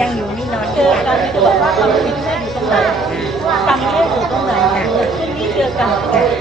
ยังอยู่นี่นอนเจอกันจะบอกว่ากำลังแม่อยู่ตรงไหนกำแม่อยู่ตรงไหนคืนนี้เจอกัน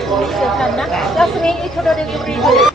คืนนี้เจอกันนะแล้วสนี้อีกคนเดียวรีวิว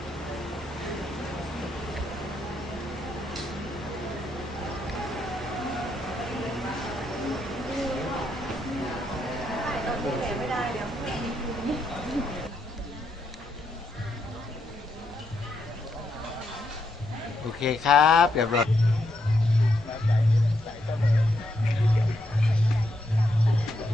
โอเคครับเรียบร้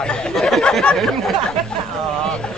อยทันตะวันอ๋อ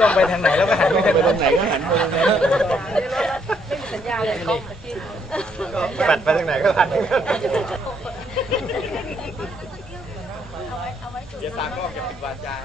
ต้องไปทางไหนแล้วก็หันไปทางไหนก็หันไปทางนั้นสัญญาเลยเขาปัดไปทางไหนก็หันเดี๋ยวตากล้องจะปิดวาจา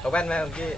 เอาแว่นไหมคุณกี้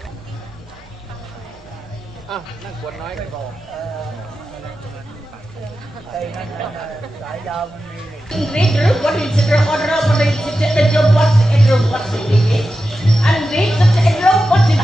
อ้าวนั่งกวนน้อยกันก่อน Later, what is the order of the job? What's the address? What's the ticket? And wait, that's the address. What's it?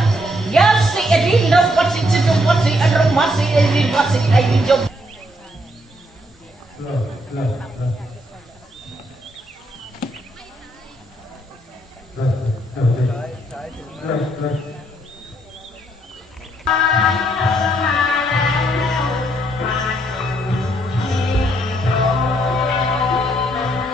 Yes, the address. No, what's it? What's the address? What's the address? What's the address? Love, love.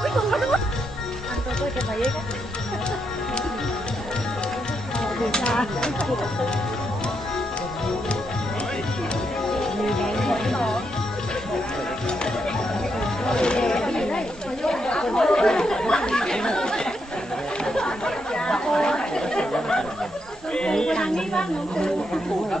ปลูกไม่ดี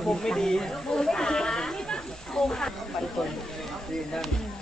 ปลูกไม่ดีปลูกค่ะ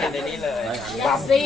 ต่ในนี้เลย Yesi.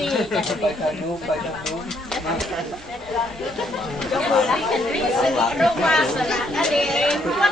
ไปทางนู้นไปทางนู้น Andro masin. Ade,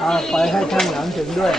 อ่าไปให้ข้างหลังถึงด้วย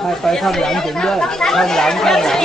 ให้ไปข้างหลังถึงด้วยข้างหลังข้างหลัง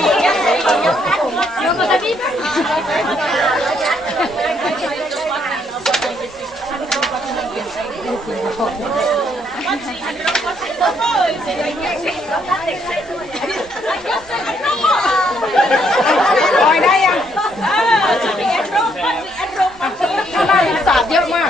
สาบเยอะมาก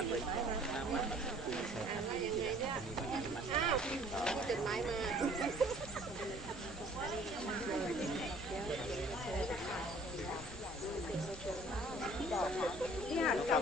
ทำ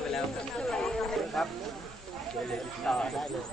ไปแล้วครับเดี๋ยวเลยติดต่อได้เลย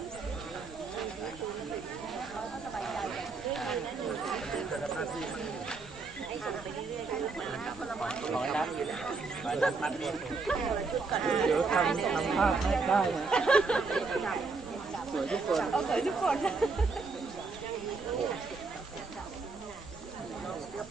ร้อยล้านอยู่นะร้อยล้านมัดนี่ เดี๋ยวทำทำภาพให้ได้นะสวยทุกคนเอาสวยทุกคน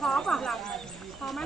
พร้อมป่ะเราพอไหม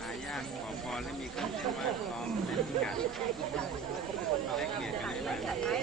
หายากขอพรและมีคำว่าพร้อมเป็นงานแลกเปลี่ยนกันได้เลย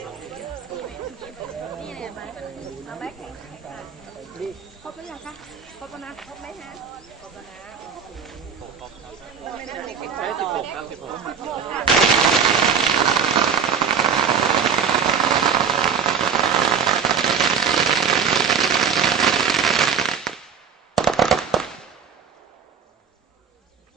ใช้สิบหกครับสิบหก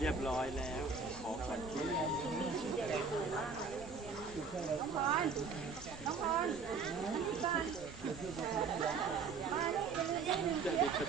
เรียบร้อยแล้ว ขอขวัญที่ จะ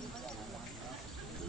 มีประจับการ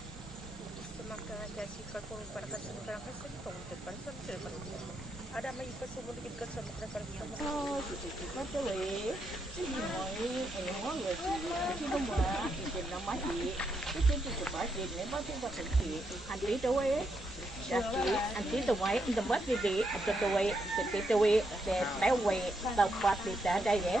Anti the way. Anti the way. The what we did. The way. The the way. The that way. The what we did. Đây nhé.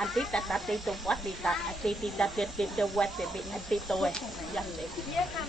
Anti that that the the what we did. Anti the that the the the what we did. Anti the way. Yes.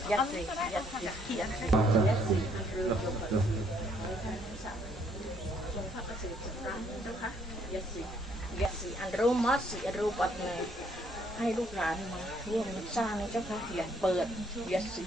Yes. Yes. Yes. Yes. ยะสิอันรู้มัดสิอันรู้ปัดเนย ให้ลูกหลานมาร่วมสร้างเจ้าค่ะอย่าเปิดยะสิ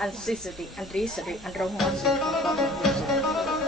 อันสิสติอันตรีสติอันรู้มันสิมั